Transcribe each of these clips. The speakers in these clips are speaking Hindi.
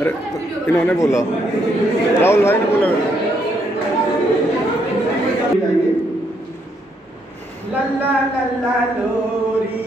अरे इन्होंने बोला राहुल भाई ने बोला लल्ला लल्ला लोरी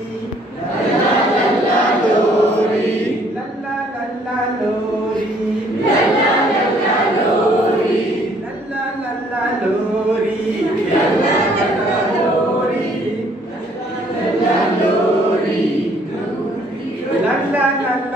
लल्ला लल्ला लोरी लल्ला लल्ला लोरी लल्ला लल्ला लोरी। लल्ला लल्ला लोरी। लल्ला लल्ला लोरी।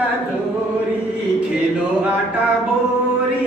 लल्ला लोरी खेलो आटा बोरी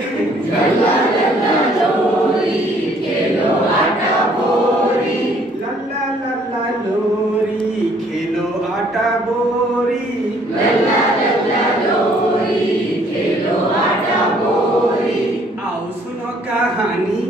लल्ला लल्ला लोरी खेलो आटा बोरी लल्ला लल्ला लोरी खेलो आटा बोरी लल्ला लल्ला लोरी खेलो आटा बोरी आओ सुनो कहानी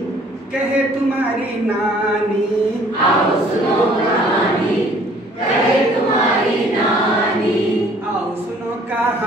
कहे तुम्हारी नानी आओ सुनो कहानी कहे तुम्हारी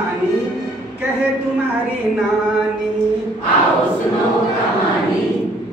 कहानी, कहे तुम्हारी नानी। आओ सुनो कहानी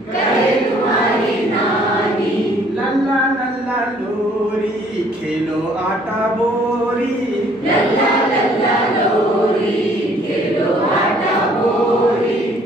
कहे तुम्हारी नानी लल्ला लल्ला लोरी, खेलो आटा बोरी। लल्ला लल्ला लोरी, खेलो आटा बोरी।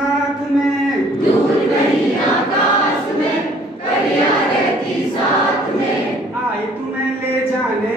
साथ में। दूर कहीं आकाश में परियाँ रहती साथ में आए तुम्हें ले जाने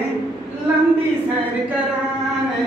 लंबी सैर कराने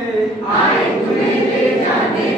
आए तुम्हें ले जाने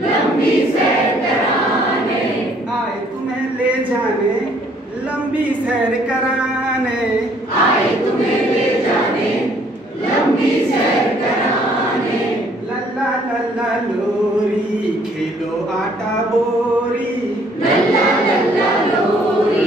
लंबी सैर कराने। आए तुम्हें ले जाने लंबी सैर कराने। खेलो आटा बोरी। लल्ला लल्ला लोरी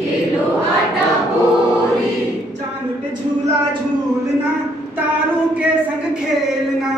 खेलो आटा बोरी चाँद पे झूला झूलना तारों के संग खेलना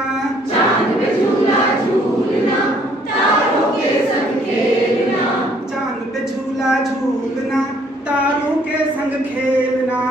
चाँद पे झूला झूलना तारों के संग खेलना चाँद पे झूला झूलना, तारों के संग खेलना।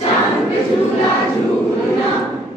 चाँद पे झूला झूलना,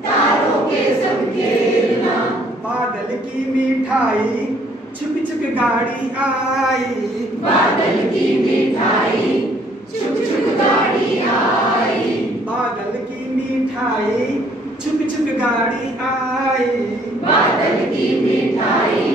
तारों के संग खेलना। बादल की मिठाई छुप छुप गाड़ी आई। बादल की मिठाई छुप छुप गाड़ी आई। बादल की मिठाई छुप छुप गाड़ी आई। बादल की मिठाई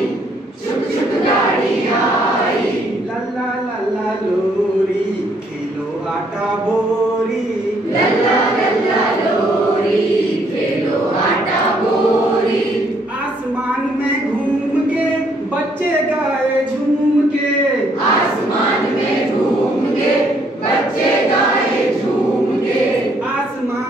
छुप छुप गाड़ी आई। लल्ला लल्ला लोरी खेलो आटा बोरी।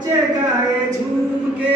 बच्चे गाए झूम के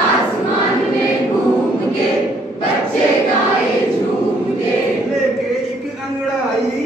आसमान में घूम के बच्चे गाए झूम के लेके एक अंगड़ाई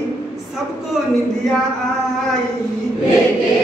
सबको निंदिया आई। लेके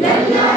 Yeah.